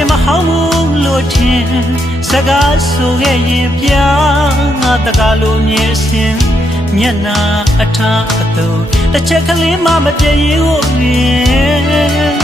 တွေမဟောင်းဘူးလို့ထင်စကားဆိုခဲ့ရင်ပြငါတကားလိုမြင်စင်မျက်နာအထားအသွတစ်ချက်ကလေးမှမပြည့်ရင်ကိုမြင်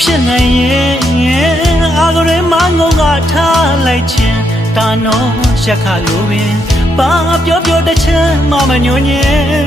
ဖြစ်နိုင်ရင်အာဂရေမငုံကထားလိုက်ခြင်းတာနောရက်ခလိုပင်ဘာပြောပြောတစ်ချက်မှမညွညင်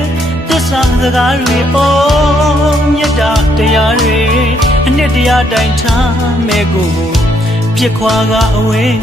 သစ္စာစကားတွေပေါ်မြတ်တာတရားတွေ အနှစ်တရားတိုင်းထားမဲ့ကိုယ်ပြစ်ခွာကအဝေး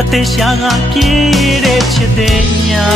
အသေးရှားကပြေးတဲ့ချစ်တဲ့ညာ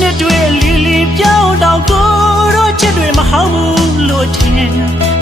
နှစ်တွေလီလီပြောင်းတော့ကိုတို့ချစ်တွေမဟောင်းဘူးလို့ထင်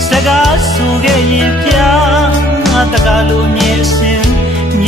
စကားဆိုခဲ့ရင်ပြငါတကားလိုမြင်စင်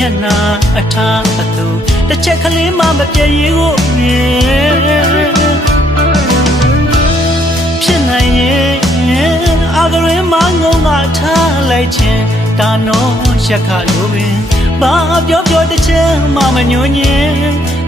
မျက်နာအထားအသူတစ်ချက်ကလေးမှမပြည့်ရင်ကိုမြင်ဖြစ်နိုင်ရင်အာဂရင်မငုံငါထားလိုက်ခြင်းတာနောရက်ခလိုပင်ဘာပြောပြောတစ်ချက်မှမညွညင်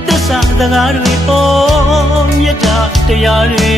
သစ္စာစကားတွေပေါ်မြတ်တာတရားတွေ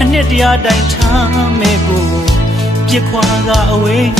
အနှစ်တရားတိုင်းထားမဲ့ကို ပြစ်ခွာကအဝေး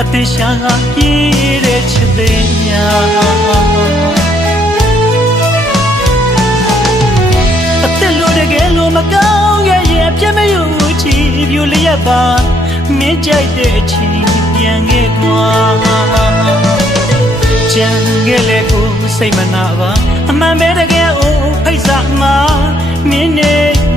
အသေးရှာကပြေးတဲ့ချစ်သေးညာအသက်လို့တကယ်လို့မကောင်းရဲ့ရဲ့အပြစ်မယူချီပြူလျက်ပါမင်းကြိုက်တဲ့အချိန်ပြန်ခဲ့ကွာကြံခဲ့လေကိုစိတ်မနာပါအမှန်ပဲတကယ်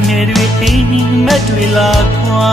နာမည်တွေအိမ်မက်တွေလာခွာ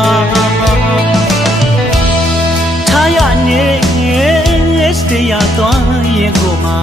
ထားရနေစတရားသွားရင်ကိုမှ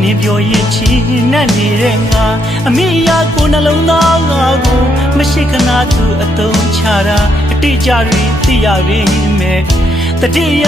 နေပြောရင်ချီနဲ့နေတဲ့ငါအမိယာကိုနှလုံးသားငါကိုမရှိခဏသူအတုံးချတာအတိအကျတွေသိရပြီမဲ့တတိယ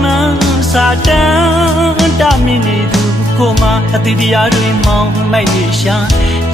မှန်စာတန်တမင်းနေသူကိုမှအတိတရားတွေမောင်းမိုက်နေရှာ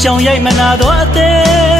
ကြောင်ရိုက်မနာတော့အသေး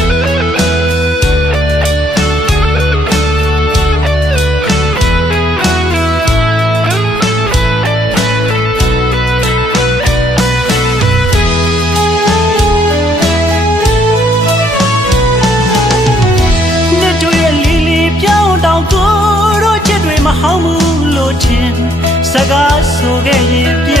စကားဆိုခဲ့ရင်ပြ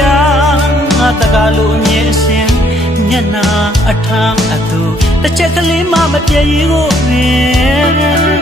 ငါတကားလို့မြင်စင်မျက်နာအထားအသူတစ်ချက်ကလေးမှမပြည့်ရင်ကိုမြင်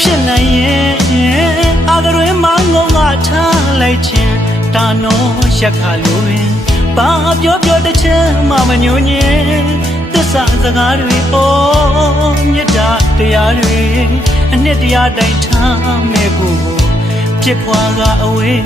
ဖြစ်နိုင်ရင်အာဂရွေမငုံငါထားလိုက်ခြင်းတာနောရက်ခလိုပင်ဘာပြောပြောတစ်ချက်မှမညွညင်သစ္စာစကားတွေအော်မြတ်တာတရားတွေအနှစ်တရားတိုင်းထားမဲ့ကိုပြ စ်ခွာကအဝေး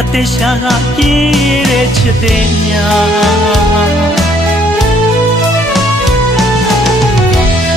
အသေးရှာကပြေးတဲ့ချစ်တဲ့ညာ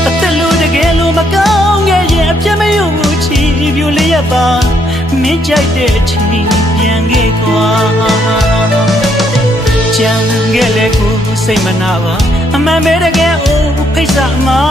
အသက်လို့တကယ်လို့မကောင်းခဲ့ရဲ့အပြစ်မယူဘူးချီပြူလေးရပါမင်းကြိုက်တဲ့အချိန်ပြန်ခဲ့ကွာကြံခဲ့လေကိုစိတ်မနာပါအမှန်ပဲတကယ်အိုးဖိတ်စာမှာ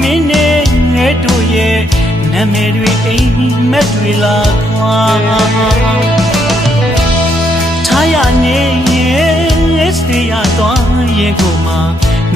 မင်းနဲ့ငဲတို့ရဲ့နာ မည်တွေအိမ်မက်တွေလာခွာထားရနေရင်စတရားသွားရင်ကိုမှ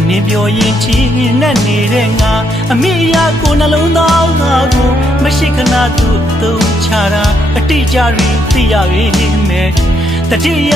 နေပြောရင်ချီနဲ့နေတဲ့ငါအမိယာကိုနှလုံးသားငါကိုမရှိခဏသူသုံးချတာအတိအကျတွေသိရပြီမဲ့တတိယ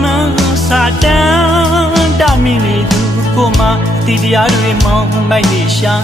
မှန်စာတန်တမင်းနေသူကိုမှအတိတရားတွေမောင်းမိုက်နေရှာ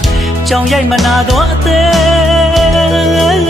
ကြောင်ရိုက်မနာတော့အသေး 嗯